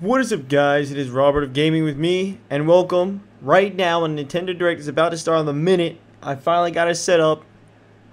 What is up guys, it is Robert of Gaming with me, and welcome. Right now, when Nintendo Direct is about to start on the minute, I finally got it set up.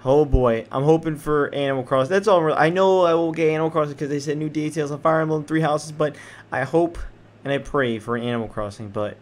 Oh boy, I'm hoping for Animal Crossing. That's all. I know I will get Animal Crossing because they said new details on Fire Emblem Three Houses, but I hope and I pray for Animal Crossing. But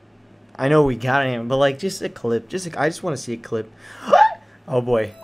I know we got it, but like just a clip. Just a, I just want to see a clip. oh boy.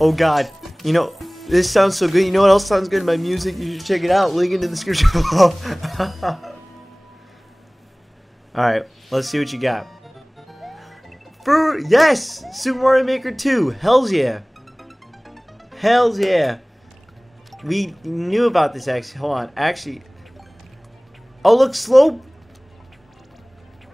Oh god. You know, this sounds so good. You know what else sounds good? My music. You should check it out. Link in the description below. Alright, let's see what you got. For yes! Super Mario Maker 2. Hells yeah. Hells yeah. We knew about this actually. Hold on. Actually. Oh, look, slow.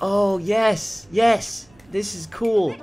Oh, yes. Yes. This is cool.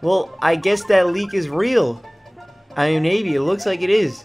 Well, I guess that leak is real. I mean, maybe. It looks like it is.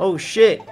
Oh, shit.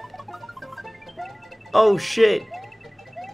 Oh, shit.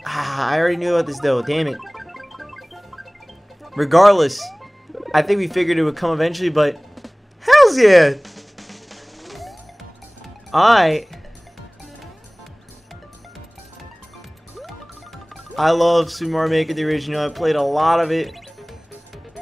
Ah, I already knew about this, though. Damn it. Regardless, I think we figured it would come eventually, but... Hells yeah! I... I love Super Mario Maker the original. I played a lot of it.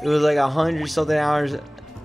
It was like a hundred something hours,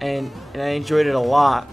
and and I enjoyed it a lot.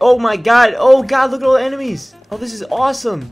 Oh my god! Oh god! Look at all the enemies! Oh, this is awesome!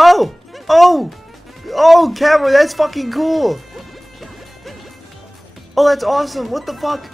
Oh! Oh! Oh, camera! That's fucking cool! Oh, that's awesome! What the fuck?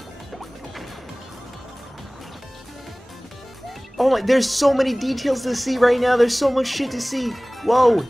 Oh my, there's so many details to see right now. There's so much shit to see. Whoa.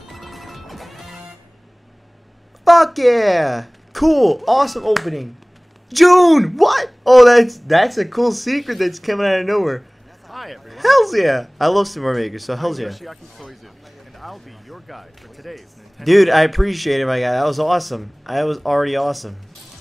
Fuck yeah. Cool. Awesome opening. June. What? Oh, that's that's a cool secret that's coming out of nowhere. Hi everyone. Hells yeah. I love Super Mario Maker, so hells yeah. Yoshiaki Koizu, and I'll be your guide for today's Nintendo. Dude, I appreciate it, my guy. That was awesome. I was already awesome.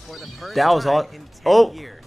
For the first That was time aw- in 10 oh. years.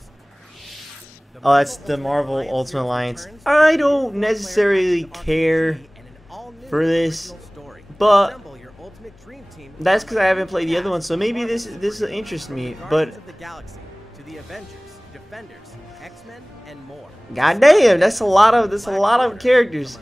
Oh, that's the Marvel Alliance Ultimate Alliance. I don't necessarily care RPG and an all-new for this, story. but Assemble your ultimate dream team That's because I haven't played the other one, so maybe this this will interest me. But Guardians of the Galaxy to the Avengers, Defenders, X-Men, and more. goddamn, that's a lot of that's a lot of characters.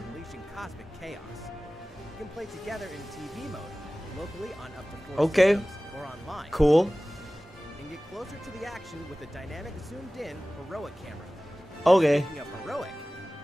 Play together in TV mode, locally on up to four Okay. or online. Cool. And get closer to the action with a dynamic zoomed-in heroic camera. Okay. Speaking of heroic,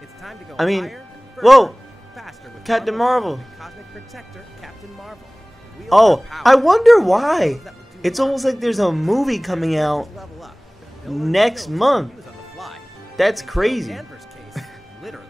it's time to go I mean, higher, whoa, faster with Captain Marvel. Cosmic Protector, Captain Marvel. Wield Oh. I wonder why. That would do It's almost like there's a movie coming out. Level up. No one next month. use on the fly. That's crazy. Danvers' case, literally.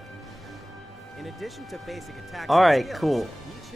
In addition to basic attacks and Alright, cool.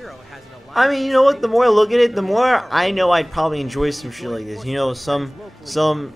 Each hero has an I mean, you know what? The more I look at it, the more I know I'd probably enjoy some shit like this. You know, some some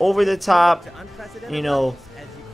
over the top, you know,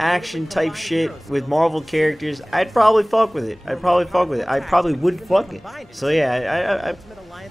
action type shit with Marvel characters. I'd probably fuck with it. I'd probably fuck with it. I probably would fuck it. So yeah, I, I,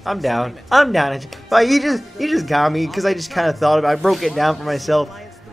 I'm down. I'm down. But you just you just got me because I just kind of thought about. it. I broke it down for myself.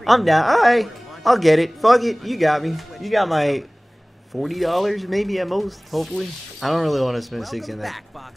I'm down. All right, I'll get it. Fuck it. You got me. You got my forty dollars maybe at most. Hopefully, I don't really want to spend sixty on that. back.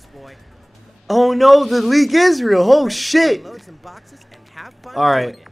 Oh no, the leak is real. Oh shit. Load some boxes and have fun All right. doing it.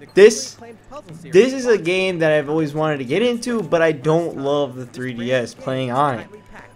The This- critically acclaimed puzzle series This is a game that I've always wanted to get into, but I don't love the 3DS playing on it.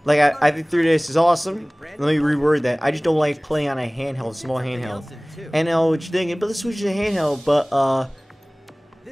Like I, I think 3DS is awesome. Let me reword that. I just don't like playing on a handheld, small handheld. And I know what you're thinking, but the Switch is a handheld, but uh,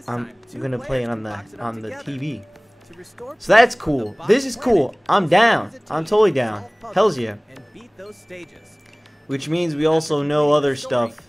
I'm gonna play it on the on the TV. So that's cool. This is cool. I'm down. I'm totally down. Hells yeah. And beat those stages. Which means we also know other stuff.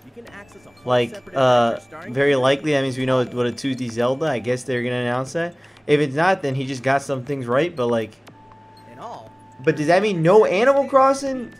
Like, uh, very likely that means we know what a 2D Zelda. I guess they're gonna announce that. If it's not, then he just got some things right. But like, but does that mean no Animal Crossing?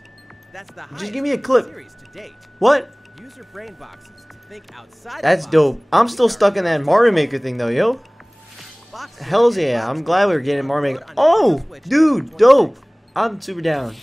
Just give me a clip. to. What? Use your brain boxes to think outside That's dope. I'm still stuck in that Mario Maker thing though, yo. Hells yeah. I'm glad we are getting Maker. Oh, dude, dope. I'm super down.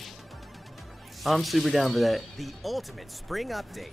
I'm super down for that. The ultimate spring update.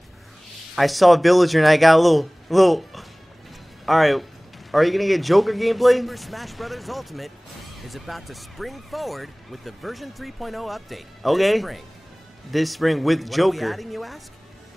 I saw Villager and I got a little, little. All right, are you gonna get Joker gameplay? Super Smash Bros. Ultimate is about to spring forward with the version 3.0 update. this Okay. spring. This spring with What Joker. adding, you ask?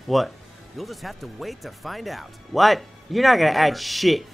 What? You'll just have to wait to find out. What? You're not gonna add shit.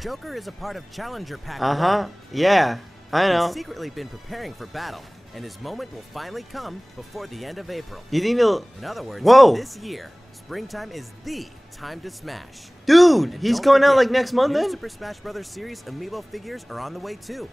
Joker is a part of Challenger Pack. Uh huh. Yeah. I know. He's secretly been preparing for battle, and his moment will finally come before the end of April. You think he'll? In other words, Whoa. this year, springtime is the time to smash. Dude, And he's don't coming out like next month then. Super Smash Brothers series amiibo figures are on the way too.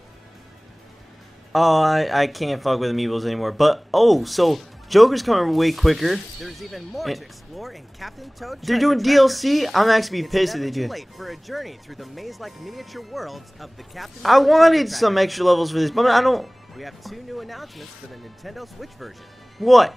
Oh, I, I can't fuck with amiibos anymore. But oh, so Joker's coming way quicker. There's even more And- to explore in Captain Toad. They're doing. DLC. I'm actually It's pissed if never they do. for a journey through the maze-like miniature worlds of the Captain. I wanted some extra levels for this, but I don't. We have two new announcements for the Nintendo Switch version. What?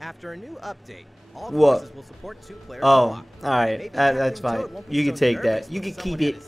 After a new update, all What? will support two-player Oh, alright. That, that's fine. Toad won't be You can so take that. You can keep it.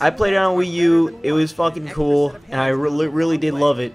I played it on Wii U. It was fucking cool, and I really, really did love it.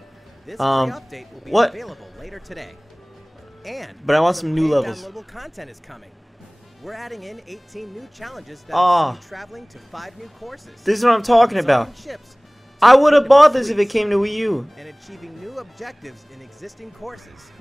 This Um, update will be what? available later today. And But I want some new levels. Content is coming. We're adding in 18 new challenges that Ah. will see traveling to five new courses. This is what I'm talking about. I would have bought this if it came to Wii U. and achieving new objectives in existing courses.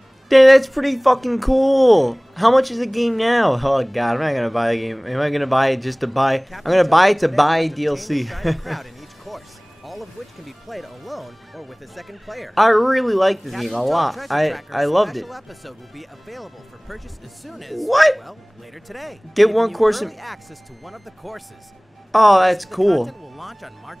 Damn, that's pretty fucking cool. How much is the game now? Oh god, I'm not gonna buy the game. Am I gonna buy it just to buy? I'm gonna buy it to buy must obtain the DLC. crowd in each course, all of which can be played alone with a second player. I really like this Captain game a lot. Treasure I I loved it. episode will be available for purchase as soon as What? Well, later today. Get one course in- access to one of the courses. Oh, that's cool. will launch on March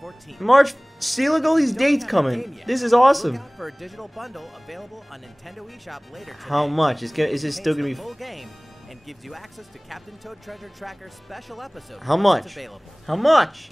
14th. March. See, look all these dates have the game coming. This is awesome. out for a digital bundle available on Nintendo eShop later today. How much? Is gonna? Is it still gonna be? full game and gives you access to Captain Toad Treasure Tracker's special episode. How much? Available. How much?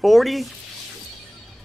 Forty.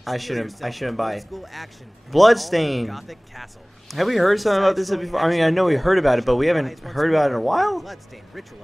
I shouldn't. I shouldn't buy it. old-school action from Bloodstained. all the Gothic Castle. Have we heard something about this before? I mean, I know we heard about it, but we haven't heard about it in a while.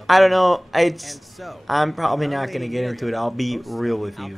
I don't know. It's. I'm probably not gonna get into it. I'll be real with you.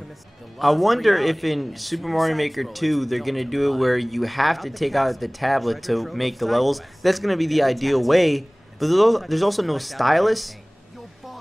I wonder if in Super Mario Maker 2 they're gonna do it where you have to take out the tablet to make the levels. That's gonna be the ideal way. But there's also, touches there's also to no collect out the stylus,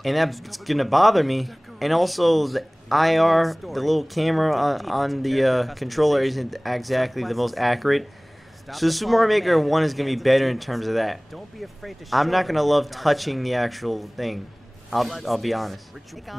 and that's gonna bother me. And also the IR, the little camera on, on the uh, controller isn't exactly the most accurate. So the Super Mario Maker 1 is gonna be better in terms of that. Don't be afraid to I'm not gonna love touching the actual thing. I'll I'll be honest.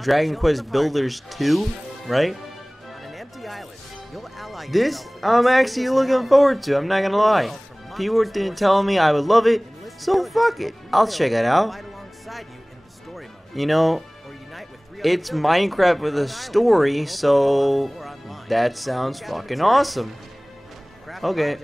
Dragon Quest them the heart. Builders 2, right? On an empty island, you'll ally This I'm actually looking forward to. I'm not gonna lie. from monsters, People didn't tell me I would love it, so fuck it. I'll check it out. fight alongside you in the story mode. You know, it's Minecraft with a story, so that sounds fucking awesome. Okay.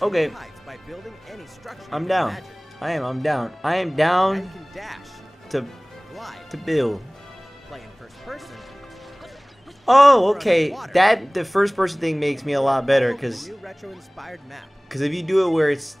Okay. I'm down. I am. I'm down. I am down to to build. Oh, okay. That the first person thing makes me a lot better because because if you do it where it's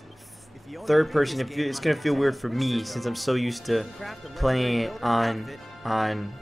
third person, it it's gonna feel weird for me since I'm so used to you can craft a playing it on on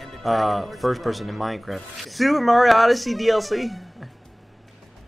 and the Dragon uh first person in Minecraft. Super Mario Odyssey DLC.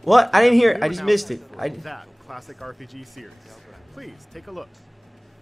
What? I didn't hear it. I just missed it. I. That classic RPG series. Please take a look.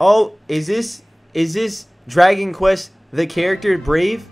Oh, is this is this Dragon Quest the character Brave?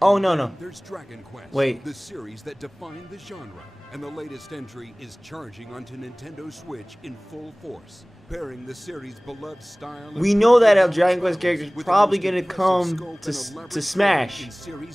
There are RPGs. Oh, no, no. There's Dragon Quest. Wait. The series that defined the genre. And the latest entry is charging onto Nintendo Switch in full force, pairing the series' beloved style. We know that a Dragon Quest character is probably gonna come to and s- elaborate to Smash.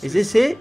Is this it?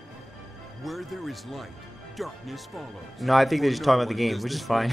Where there is light, darkness follows. No, I think they're just talking about the game, which is fine.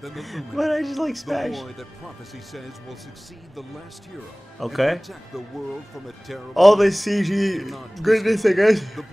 the But I just like The Smash. boy that prophecy says will succeed the last hero. Okay. The world from a terrible. All this CG goodness, I guess. The Uh,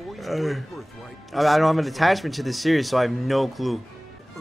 word birthright is I I don't have an attachment to this series, so I have no clue.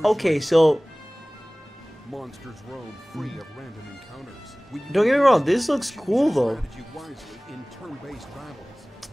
Okay, so monsters roam free of random encounters. Don't get me wrong, this looks cool, though.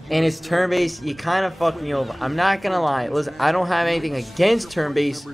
And it's turn-based. You kind of fucked me over. I'm not gonna lie. Listen, I don't have anything against turn-based,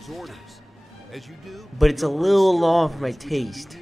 but it's a little long for my taste. to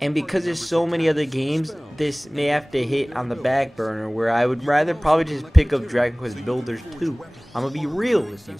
And because there's so many other games, this may have to hit on the back burner. Where I would rather probably just pick up Dragon Quest Builders 2. I'm gonna be real with you.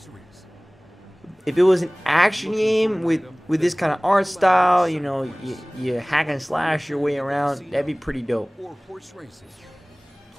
If it was an action game with with this kind of art style, you know, you, you hack and slash your way around, that'd be pretty dope.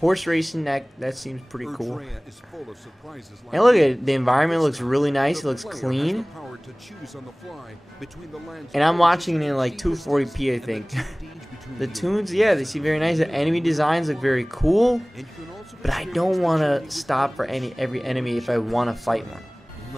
Or horse races. Horse racing, that that seems pretty cool. Erdrea is full of surprises like And look at it, the environment looks really nice. It looks clean. the power to choose on the fly between the land's And I'm watching it in, like, 240p, I think. the prestige between The you. tunes, yeah, they seem very nice. The enemy designs look very cool. And you can also But I don't want to stop for any every enemy if I want to fight one.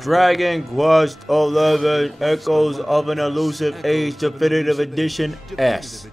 Dragon Quest 11 Echoes of an Elusive Age Definitive Edition S.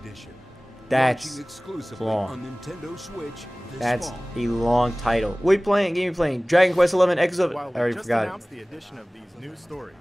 Definitive Edition. That's long. on Nintendo Switch this that's fall. a long title. Wait, playing game you playing Dragon Quest 11 Echoes. I already just forgot it. the addition of these new stories,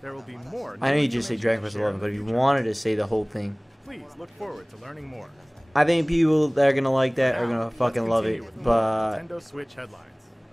there will be more. I know you just say Dragon Quest share 11, but if you wanted to say the whole thing, please look forward to learning more. I think people that are gonna like that are gonna fucking love it. But Nintendo Switch headlines.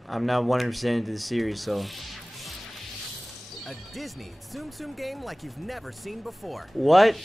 I'm not 100% into the series, so A Disney Tsum Tsum game like you've never seen before. what?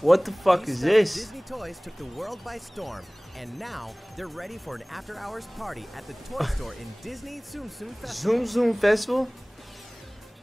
What the fuck These is this? Disney toys took the world by storm, and now they're ready for an after-hours party at the toy store in Disney Tsum Tsum Festival. Zoom Zoom Festival?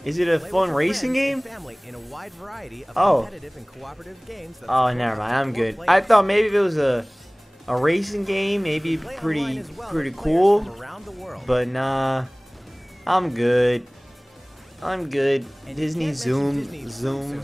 Is it a Play fun racing game? Family in a wide variety of Oh. competitive and cooperative games. that Oh, never mind. I'm good. players. I thought maybe it was a a racing game, maybe Play pretty well pretty cool. the world. But nah, I'm good. I'm good. And Disney Zoom Disney Tsum Zoom.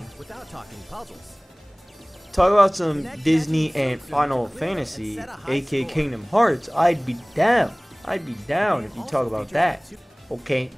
Talk about some Disney and Final to win and Fantasy, set a high aka. Kingdom Hearts. I'd be down. I'd be down if you talk about that. Okay.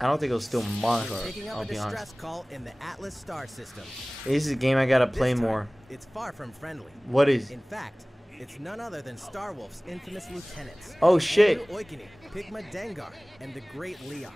I don't think it'll still monitor. You're picking up I'll be honest. call in the Atlas star system. This is a game I gotta play more. It's far from friendly. What is? In fact, it's none other than Star Wolf's infamous lieutenants. Oh, shit. Oikonny, Pigma Dengar, and the Great Leon.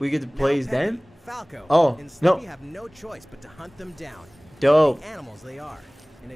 We get to play as them? Falco, Oh, and no. Have no choice but to hunt them down. Dope. Animals they are.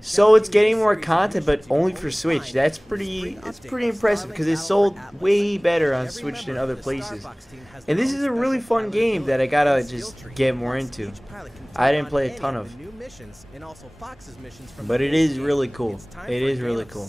So it's getting more content, but only for Switch. That's pretty. It's pretty impressive because it sold way better on Switch than other places. Star Fox team has And this is a really fun game that I gotta just get more into. each pilot can I didn't play a ton of. new missions and also Fox's missions But it is really cool. It is really cool.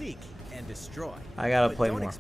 I gotta play more.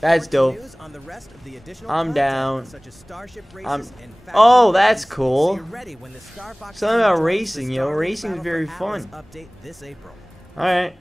That's dope. on the rest of the additional I'm down. Such as Starship I'm- Oh, that's cool. so you're ready when the Star Fox Something about racing, yo. Is very fun. Update this April. Alright.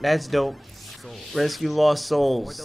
That's dope. Rescue Lost Souls.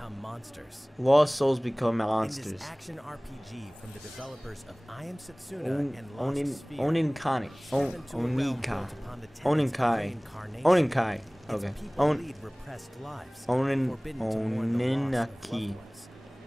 Become monsters. Lost Souls become In monsters. this action RPG from the developers of I Am Setsuna On- and Lost Onin Sphear, Oninkani. On- into Onika. built upon the tenets Oninkai. Oninkai. Okay. On lead repressed lives, Onin- forbidden to mourn the loss of loved Oninaki.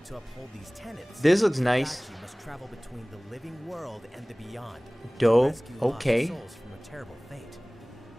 To uphold these tenets, This looks nice. Must travel between the living world and the beyond. Dope. Okay. souls from a terrible fate,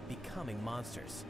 becoming monsters.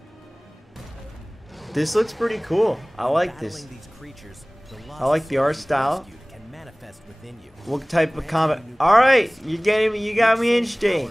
This looks pretty cool. I like this. Battling these creatures, the I like the art style. rescued Can manifest within you. What type of combat? All right, you getting me? You got me interested.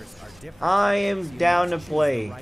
I am down to play.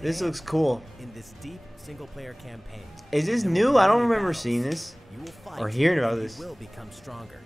This looks cool. In this deep single-player campaign. Is this new? I don't remember seeing this. You will fight or hearing about this. You will become stronger.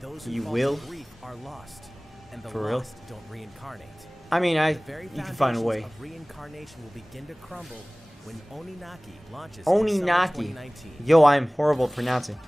Those who You will? grief are lost, and the For real? lost don't reincarnate. I mean, I you can find a way. Of reincarnation will begin to crumble when Oninaki launches. Oninaki. Yo, I am horrible at pronouncing.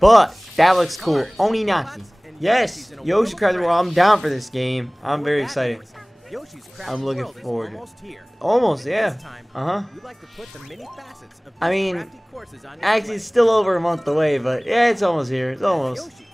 But that looks cool. Oninaki. Yes, Yoshi Crafted World. I'm down for this game. I'm very excited. means, Yoshi's Crafted I'm looking forward to it. almost here. Almost, And yeah. Uh-huh. You'd like to put the many facets of I mean, crafty courses on Actually, it's still over a month away, but yeah, it's almost here. It's almost. Yoshi,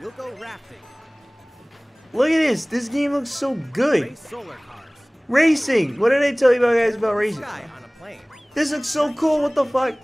you'll go rafting, Look at this. This game looks so good. race solar cars, Racing. What did I tell you about guys about racing? This looks so cool. What the fuck?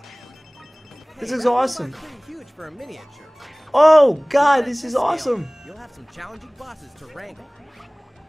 This is awesome. huge for a miniature. Oh god, this is awesome. You'll have some challenging bosses to wrangle.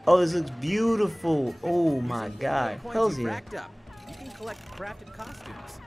Oh, this looks beautiful. Oh my god. Hells yeah. you can collect crafted costumes.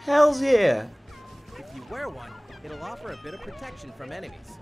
Hells yeah. If you wear one, it'll offer a bit of protection from enemies.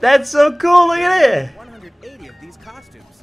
That's so cool. Look at it. 180 of these costumes.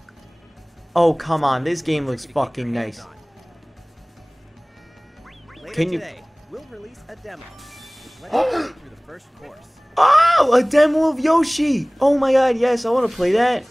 Oh, come on. This game looks Tricky to get fucking nice. On. Later Can you- today, we'll release a demo, which lets you play through the first course. Oh, a demo of Yoshi. Oh my god, yes. I want to play that.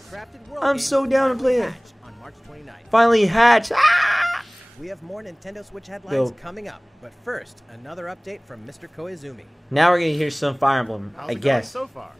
I'm so down to play it. hatch On March 29th. Finally hatched. Ah! We have more Nintendo Switch headlines Yo. coming up, but first, another update from Mr. Koizumi. Now we're going to hear some Fire Emblem, How's I guess. so far?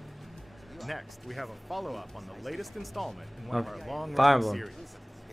Next, we have a follow-up on the latest installment in one of Of our long Fire Emblem. series,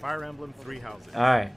Fire Emblem Three Houses. Alright.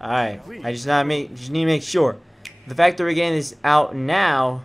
All right. I just not make just need to make sure. The fact that we're getting this out now,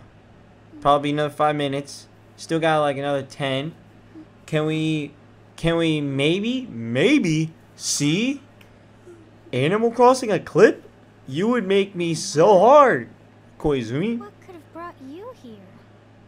probably another five minutes. Still got like another ten. Can we? Can we maybe maybe see Animal Crossing a clip? You would make me so hard, Koizumi. What could have brought you here?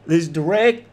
This direct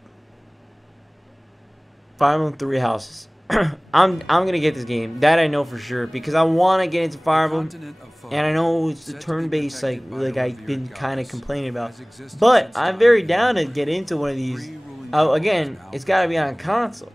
Fire Emblem Three Houses. I'm I'm gonna get this game. That I know for sure because I want to get into Fire Emblem, and I know it's the turn-based like like I've been kind of complaining about. But I'm very down to get into one of these. Oh, again, it's got to be on console,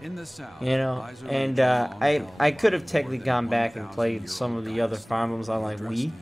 In the south, you know. And uh, I I could have technically gone back and played some of the other Fire Emblems on like Wii,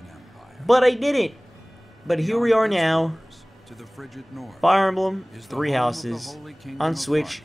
but I didn't. But here we are now. To the frigid north Fire Emblem Three home of the Houses on Switch.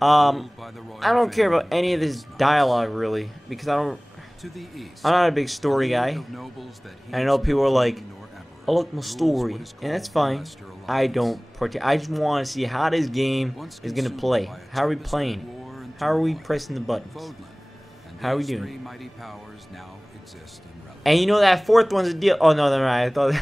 Um, ruled by the royal I don't care about any of this dialogue really because I don't. To the east, I'm not a big story guy. of nobles that I know people are like, king nor emperor, I like my story, and that's fine. I don't partake. I just want to see how this game is gonna play. How are we playing? war How are we pressing the buttons? And How are we doing? three mighty powers now exist. And you know that fourth one's a deal. Oh no, never mind. I thought I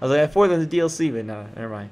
was like that fourth one's a DLC, but no, never mind.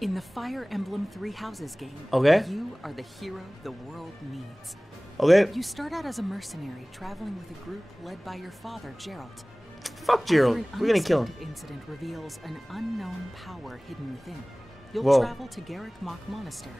In the Fire Emblem Three Houses game, Okay. you are the hero the world needs. Okay, You start out as a mercenary traveling with a group led by your father, Jeralt. fuck Jeralt. We're gonna kill him. incident reveals an unknown power hidden within. You'll Whoa. travel to Garreg Mach Monastery,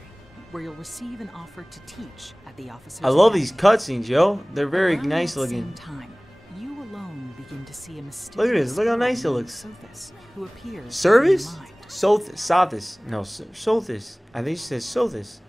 where you'll receive an offer to teach at the officers. I love these cutscenes, yo. They're very Around nice looking. Same time, you alone begin to see a mysterious Look at this, look how nice it looks. Sothis, who appears Service? in your mind. Sothis. Sothis. No, Sothis. I think she says Sothis.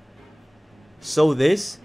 So this?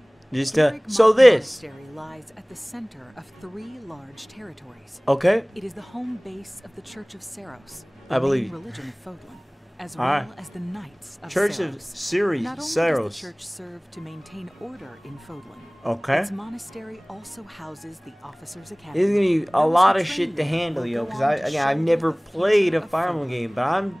Just uh, so this. Monastery lies at the center of three large territories. Okay. It is the home base of the Church of Seiros, I believe religion of Fodlan, as Alright. well as the Knights of Church of Seiros. Ceres, Not only Seiros. does the church serve to maintain order in Fodlan, Okay. its monastery also houses the Officers Academy. It's gonna be a lot of shit to handle, yo. Because I again I've never played a Fire Emblem game, but I'm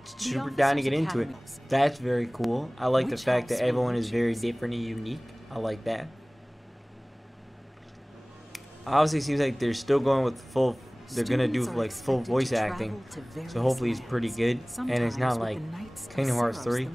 super down to get into it. That's very cool. I like the fact that everyone is very different and unique. I like that. Obviously, it seems like they're still going with full. They're gonna do like full voice acting. travel to various So hopefully it's pretty good, and it's not like the Knights of Kingdom Hearts 3.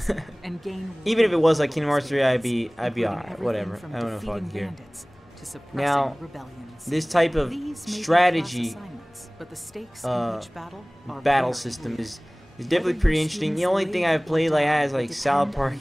and gain Even if it was like Kingdom Hearts 3, I'd be I'd be including alright. Whatever. I don't know if I defeating care. bandits to suppressing Now. This type of These may be class strategy but the stakes uh, in each battle, are battle system is is definitely pretty interesting. The only thing I've played like has like South Park,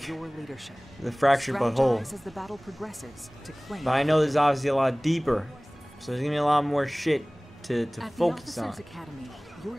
the fractured but whole. Strategize as the battle progresses to claim But I know there's obviously a lot deeper, so there's gonna be a lot more shit to to At focus on. Academy,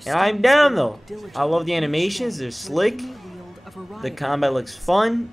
And I'm down, though. I love the animations, they're slick. they may wield a The combat looks fun.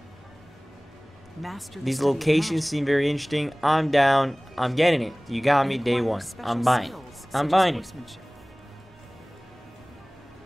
Master These locations seem very interesting. I'm down. I'm getting it. You got me day one. I'm buying. I'm buying it.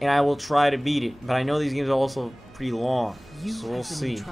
And I will try to beat it. But I know these games are also pretty long. So we'll see.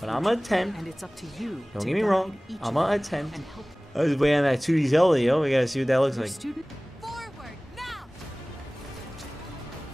But I'm a 10. and it's up to you Don't get me wrong. I'm of a them 10. and help I was waiting on that 2D Zelda, yo. We gotta see what that looks like. student Forward, now!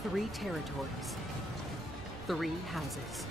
three territories, three houses.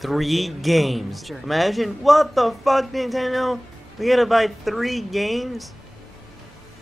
Three games. Imagine what the fuck, Nintendo? We gotta buy three games.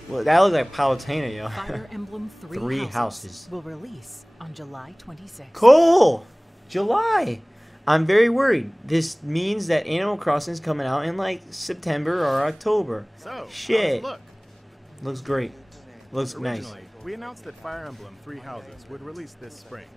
Well, that looks like Palutena, yo. Fire Emblem Three, Three houses, Houses. will release on July 26th. Cool. July. I'm very worried. This means that Animal Crossing is coming out in like September or October. So, Shit. look? Looks great. Looks nice. Originally, we announced that Fire Emblem Three Houses would release this spring,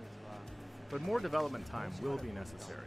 but more development time will be necessary.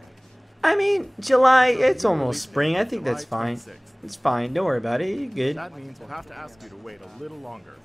I mean, July. It's almost spring. I think that's fine. It's fine. Don't worry about it. You're good. That means we'll have to ask you to wait a little longer,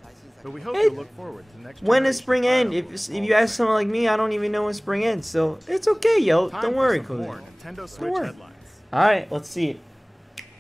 but we hope you look forward to next. When does spring end? If if you ask someone like me, I don't even know when spring ends. So it's okay, yo. Don't worry, some Cozy. more Nintendo worry. All right, let's see it.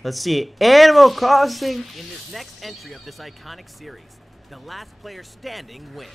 Let's see it. Animal Crossing. In this next entry of this iconic series, the last player standing wins.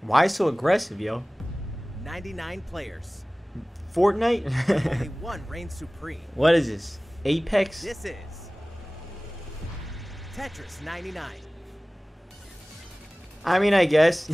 Why so aggressive, yo? 99 players. Fortnite. Only one reigns supreme. what is this? Apex. This is Tetris 99. I mean, I guess.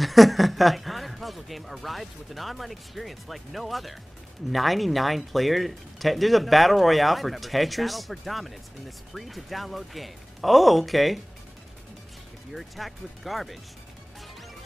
The iconic puzzle game arrives with an online experience like no other. 99 player. Te- there's a battle royale for to Tetris. for dominance in this free-to-download game. Oh, okay. If you're attacked with garbage,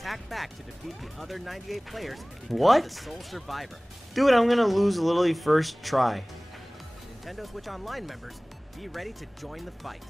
attack back to defeat the other 98 players and become What? the sole survivor. Dude, I'm gonna lose literally first try. Nintendo Switch Online members, be ready to join the fight.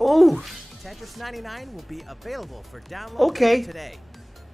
Oh, Tetris 99 will be available for download Okay. today.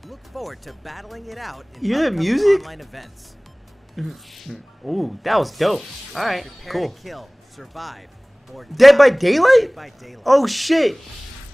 Look forward to battling it out in You hear the upcoming music? online events. ooh, that was dope. All right, Prepare cool. kill, survive, or Dead by Daylight? Dead by daylight. Oh shit.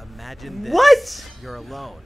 Imagine this. What? You're alone,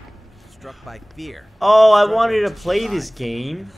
struck by fear. Oh, I wanted to play this game,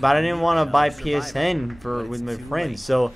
but I didn't want to buy. PSN for with my friends. So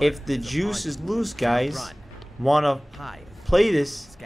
if the juice is loose, guys, wanna play this,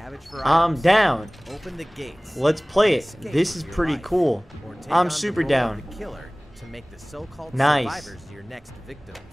I'm down. Open the gates. Let's play it. This is pretty cool. I'm super down. the killer to make the so-called Nice. your next.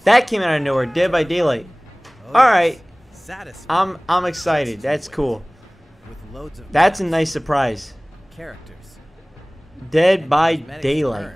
That came out of nowhere. Dead by Daylight. Oh, All right. I'm I'm excited. That's cool. with loads of That's a nice surprise. characters. Dead by Daylight.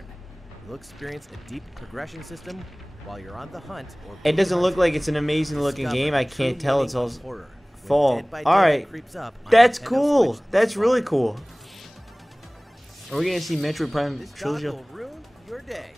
You'll experience a deep progression system while you're on the hunt. Or It doesn't look like it's an amazing looking game. I can't tell it's all fall. All right. That's cool. That's really cool. Are we gonna see Metroid Prime This Trilogy? ruin your day.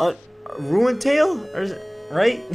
Uh, Ruin Tale, or is it right?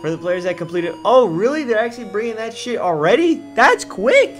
For the players that completed. Oh, really? They're actually bringing that shit already? That's quick.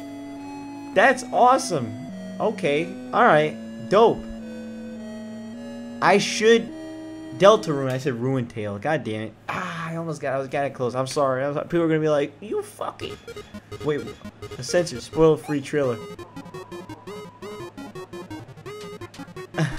That's awesome. Okay. All right. Dope. I should Deltarune. I said Ruin Tale. God damn it. Ah, I almost got. I was got it close. I'm sorry. I was, people are gonna be like, you fucking. Wait, a censored, spoiler-free trailer.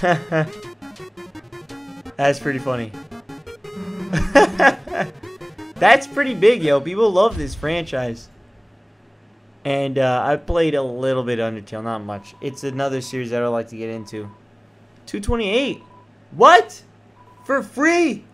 That's pretty funny. That's pretty big, yo. People love this franchise. And uh, I played a little bit Undertale, not much. It's another series that I'd like to get into. 228. What? For free?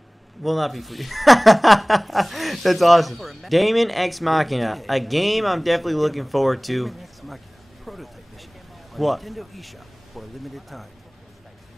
Will not be free. That's awesome. Daemon X Machina, a game I'm definitely looking forward to. Ex Machina prototype mission on What? Nintendo eShop for a limited time.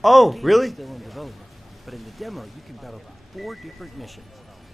Oh, The game is really? Still in development, but in the demo you can battle four different missions.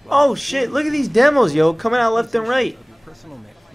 Oh shit! Look at these demos, yo, coming out left and right. Of your personal mech, known as an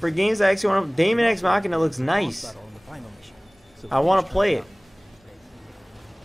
For games that actually want to, Daemon X Machina looks nice. battle in the final mission. So I want to play it.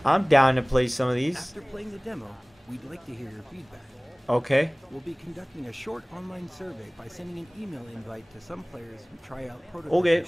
I'm down to play some of these. After playing the demo, we'd like to hear your feedback. Okay. We'll be conducting a short online survey by sending an email invite to some players who try out prototype Okay.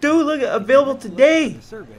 Dude, look, available today. survey.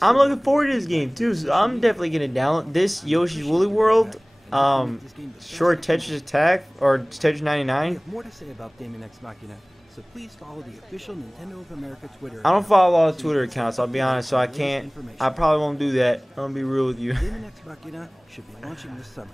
I'm looking forward to this game feedback too. So I'm definitely gonna download this Yoshi's Woolly World, um, short Tetris Attack or Tetris 99. more to say about Daemon X Machina, so please follow the official Nintendo of America Twitter. I don't follow all lot of so you Twitter accounts. I'll be up to date honest, so I the can't. I probably won't do that. I'm gonna be real with you. Daemon X Machina should be launching this summer.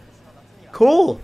Cool.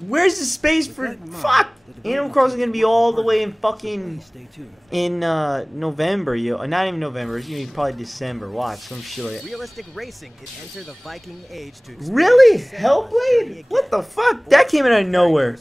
Where's the space for that in mind, fuck? Animal Crossing gonna be all the way in fucking so please stay tuned. in uh November, yo. uh, Not even November. It's gonna be probably December. Watch some shit like. Realistic racing is enter the Viking age to Really? the cinema journey Hellblade? What the fuck? That came out of nowhere.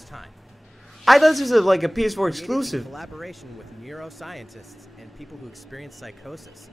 I thought this was a, like a PS4 exclusive. collaboration with neuroscientists and people who experience psychosis.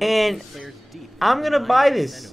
And takes players deep I'm gonna buy this.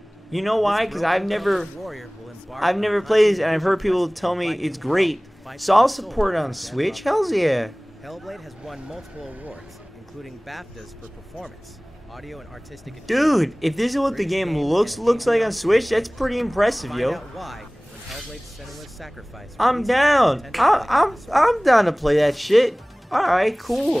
You know why? Because I've never, talented warrior will embark I've never played this, and I've heard people tell me it's great. So I'll support it on Switch. Hell's yeah. Hellblade has won multiple awards, including BAFTAs for performance, audio and artistic. Dude, if this is what the game looks looks like on Switch, that's pretty impressive, yo. out why when Hellblade Senua's Sacrifice I'm down. I, I'm I'm down to play that shit. All right, cool.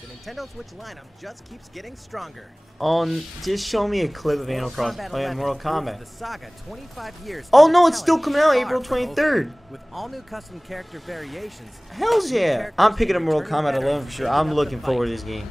The Nintendo Switch lineup just keeps getting stronger. On just show me a clip of Animal Crossing oh, playing 11 Mortal Kombat. The saga 25 years Oh no, it's still coming out April 23rd. With all new custom character variations. Hell's yeah. I'm picking up Mortal Kombat 11 for sure. I'm looking forward to this game.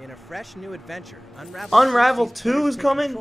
In a fresh new adventure, Unravel, Unravel 2 sees 2 players is coming?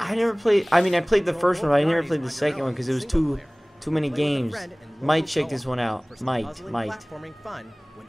I never played. I mean, I played the first one, but I never played the second one because it was too too many Play with a games. Might check this one out. Might, might.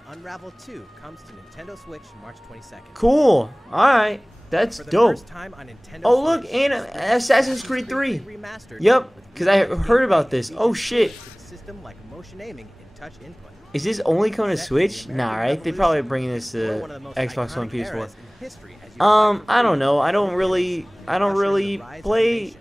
Unravel 2 comes to Nintendo Switch March 22nd. Cool. All right, that's dope. first time on Nintendo Oh look, Switch, and uh, Assassin's Creed 3. Remastered Yep, because I heard about this. Oh shit. system like motion aiming and touch input. Is this only coming to Switch? Nah, right? They probably bringing this to one of the most Xbox One, iconic PS4. history Um, I don't know. I don't really, I don't usher in the really rise of a play.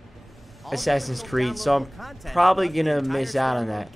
Assassin's Creed, so I'm probably gonna miss out on that.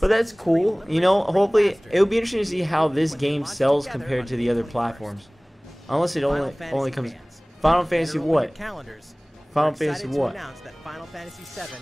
But that's cool. You know, hopefully it would be interesting to see how this game sells compared to the other platforms. Unless it only only comes Final Fantasy what? Calendars. Final Fantasy what? that Final Fantasy VII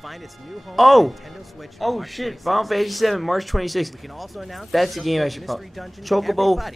find its new home Oh! Nintendo Switch Oh March shit, 26th. Final Fantasy 7 March 26th. We can also announce That's that the game I should probably- Chocobo will on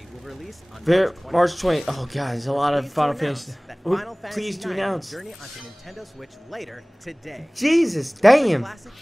March March 20th. Oh god, there's a lot of Final Fantasy. That Ooh, Final Fantasy Please do announce. Journey onto Nintendo Switch later today. Jesus, damn. classic,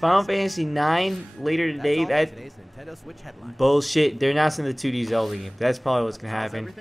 Final. Fantasy 9 later today. That Nintendo Switch headlines. bullshit. They're announcing the 2D Zelda game. That's probably what's gonna happen.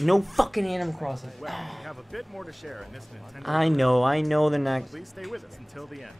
No fucking Animal Crossing. Well, we have a bit more to share in this Nintendo. I know, I know they're not. Please stay with us until the end.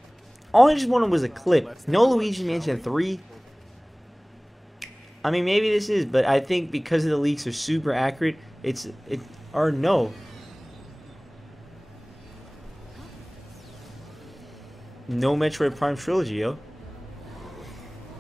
All I just wanted was a clip. No Luigi Mansion 3. I mean, maybe this is, but I think because of the leaks are super accurate, it's it or no. No Metroid Prime trilogy, yo.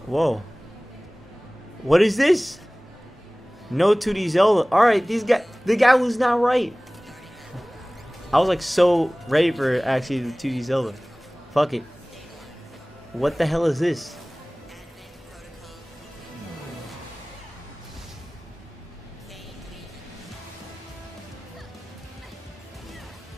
Whoa. What is this? No 2D Zelda. All right, these guy, the guy was not right. I was like so ready for actually the 2D Zelda. Fuck it. What the hell is this?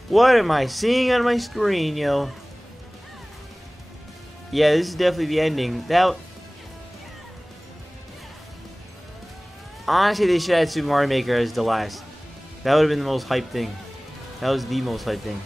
What am I seeing on my screen, yo? Yeah, this is definitely the ending. That. Honestly, they should have had Super Mario Maker as the last. That would have been the most hyped thing. That was the most hyped thing.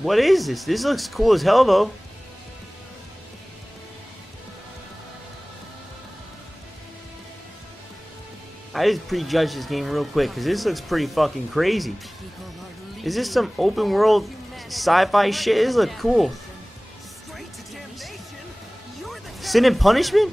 What is this? This looks cool as hell, though. I just prejudged this game real quick because this looks pretty fucking crazy. Is this some open world sci-fi shit? This look cool. Sin and Punishment?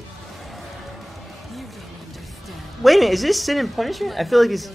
Wait a minute, is this Sin and Punishment? I feel like it's.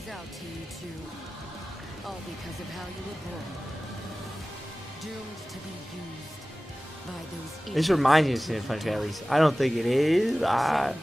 This reminds me of Sin and Punishment at least. I don't think it is. Ah.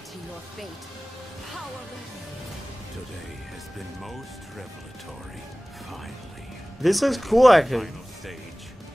This looks cool actually.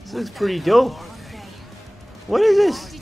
This looks pretty dope. What is this?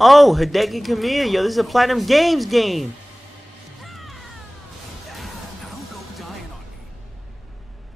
Oh, Hideki Kamiya, yo, this is a Platinum Games game.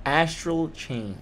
Astral Chain.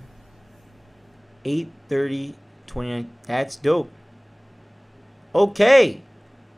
830 29. That's dope. Okay.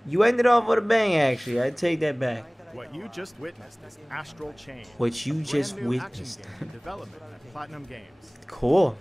You ended off with a bang, actually. I take that back. What you just witnessed is Astral Chain. What you just witnessed. development at Platinum Games. Cool.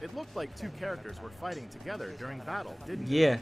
It looked like two characters were fighting together during battle, didn't it? Yeah.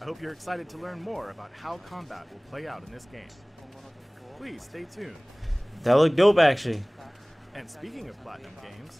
I hope you're excited to learn more about how combat will play out in this game. Please stay tuned. That looked dope, actually. And speaking of Platinum Games,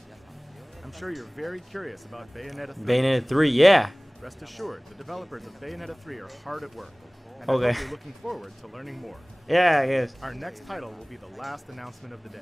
I'm sure you're very curious about Bayonetta 3. Bayonetta 3, yeah. Rest assured, the developers of Bayonetta 3 are hard at work. And Okay. I hope you're looking forward to learning more. Yeah, I guess. Our next title will be the last announcement of the day.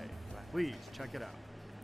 Please check it out.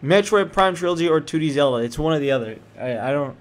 Metroid Prime Trilogy or 2D Zelda. It's one or the other. I, I don't.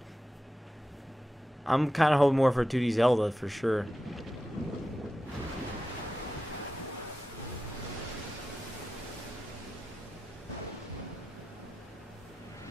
I'm kind of hoping more for 2D Zelda for sure.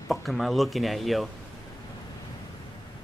Fuck am I looking at, yo?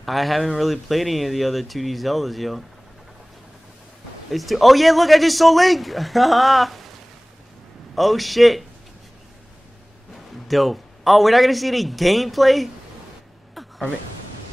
I haven't really played any of the other 2D Zeldas, yo. It's too. Oh yeah, look! I just saw Link. oh shit. Dope. Oh, we're not gonna see any gameplay? Or, may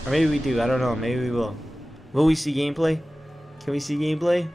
or maybe we do. I don't know. Maybe we will. Will we see gameplay? Can we see gameplay?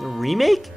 The remake?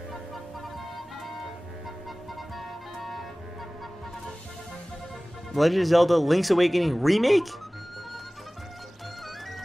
Legend of Zelda Link's Awakening remake?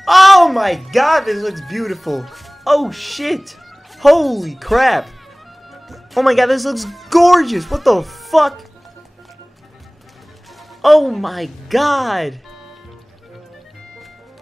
Oh my god, this looks beautiful. Oh shit. Holy crap. Oh my god, this looks gorgeous. What the fuck? Oh my god.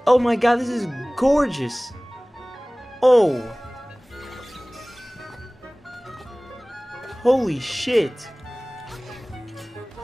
Oh my god, this is gorgeous. Oh. Holy shit.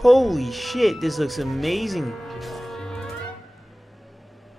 Holy shit, this looks amazing.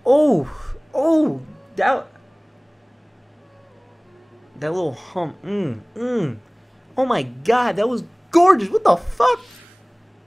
Oh, oh, that that little hump. Mmm, mmm. Oh my god, that was gorgeous. What the fuck?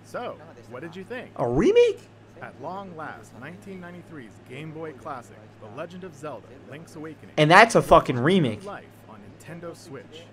So, what did you think? A remake? At long last, 1993's Game Boy classic, The Legend of Zelda: Link's Awakening. And that's a fucking remake. Life on Nintendo Switch.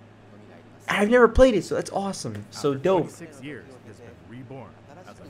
I've never played it, so that's awesome. So dope. 26 years, it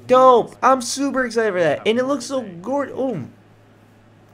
Dope. I'm super excited for that. And it looks so gorgeous. Oh.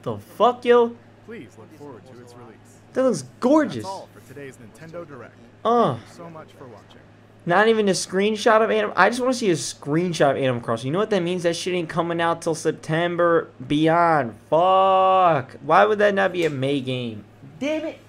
The fuck, yo? Please look forward to its release. That looks gorgeous. That's all for today's Nintendo Direct. Uh. So much for watching. Not even a screenshot of Animal. I just want to see a screenshot of Animal Crossing. You know what that means? That shit ain't coming out till September beyond. Fuck. Why would that not be a May game? Damn it.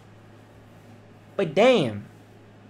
But damn,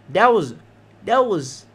that was, that was,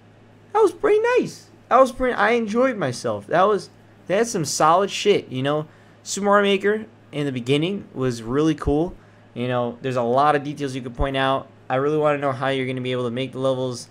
that was pretty nice. That was pretty. I enjoyed myself. That was, that's some solid shit. You know, Super Mario Maker in the beginning was really cool. You know, there's a lot of details you could point out. I really want to know how you're going to be able to make the levels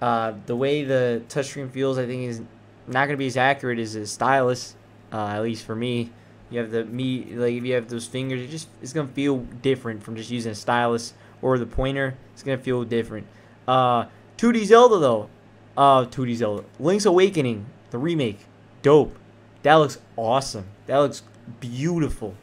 uh, the way the touchscreen feels, I think, is not going to be as accurate as a stylus. Uh, at least for me, you have the me like if you have those fingers, it just it's going to feel different from just using a stylus or the pointer. It's going to feel different. Uh, 2D Zelda though, uh, 2D Zelda, Link's Awakening, the remake, dope. That looks awesome. That looks beautiful.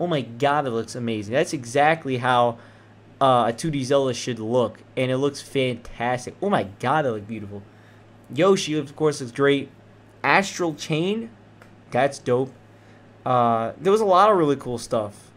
Oh my god, that looks amazing. That's exactly how uh, a 2D Zelda should look, and it looks fantastic. Oh my god, that looks beautiful. Yoshi, of course, looks great. Astral Chain, that's dope. Uh, there was a lot of really cool stuff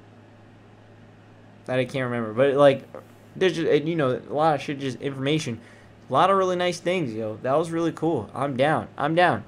that I can't remember, but like, there's just you know a lot of shit, just information. A lot of really nice things, yo. That was really cool. I'm down. I'm down.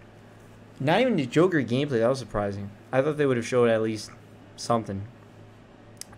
Not even the Joker gameplay. That was surprising. I thought they would have showed at least something.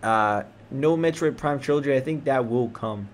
Uh, no Metroid Prime Trilogy. I think that will come.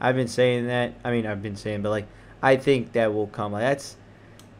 I've been saying that. I mean, I've been saying, but like, I think that will come. Like, that's.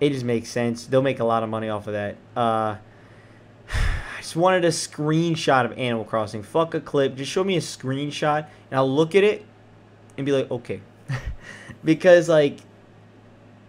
It just makes sense. They'll make a lot of money off of that. Uh, I just wanted a screenshot of Animal Crossing. Fuck a clip. Just show me a screenshot, and I'll look at it and be like, okay, because like,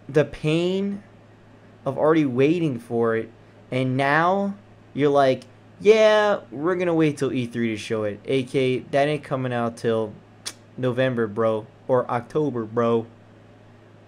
the pain of already waiting for it, and now you're like, yeah, we're gonna wait till E3 to show it. AK, that ain't coming out till November, bro, or October, bro.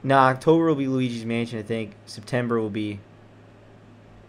Nah, October will be Luigi's Mansion, I think. September will be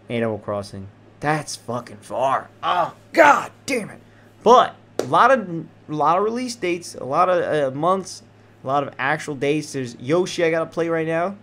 Animal Crossing. That's fucking far. Oh god damn it. But a lot of a lot of release dates, a lot of uh, months, a lot of actual dates. There's Yoshi I gotta play right now.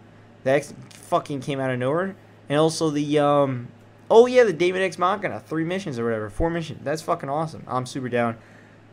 That fucking came out of nowhere. And also the um oh yeah, the Daemon X Machina, three missions or whatever, four missions. That's fucking awesome. I'm super down.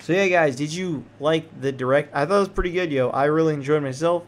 So yeah, guys, did you like the direct? I thought it was pretty good, yo. I really enjoyed myself.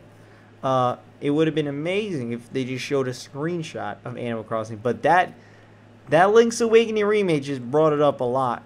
Uh, it would have been amazing if they just showed a screenshot of Animal Crossing, but that that Link's Awakening remake just brought it up a lot.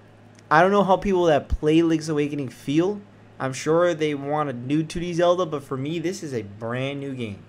I don't know how people that play Link's Awakening feel. I'm sure they want a new 2D Zelda, but for me, this is a brand new game.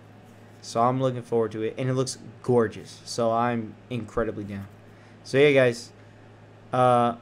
So I'm looking forward to it, and it looks gorgeous. So I'm incredibly down. So yeah, guys. Uh,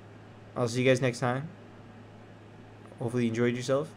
I'll see you guys next time. Hopefully you enjoyed yourself.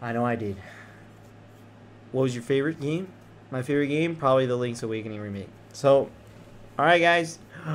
I know I did. What was your favorite game? My favorite game? Probably the Link's Awakening remake. So, alright guys.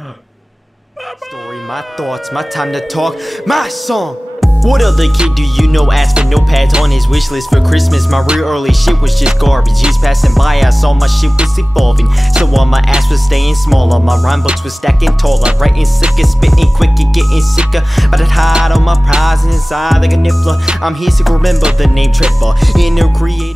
Story, my thoughts, my time to talk, my song. What other kid do you know asked for notepads on his wish list for Christmas? My real early shit was just garbage. He's passing by, I saw my shit was evolving. So while my ass was staying smaller, my rhyme books was stacking taller. Writing sicker, spitting quicker, getting sicker. But it hide on my prize inside like a niffler. I'm here to remember the name Tripper. Inner created.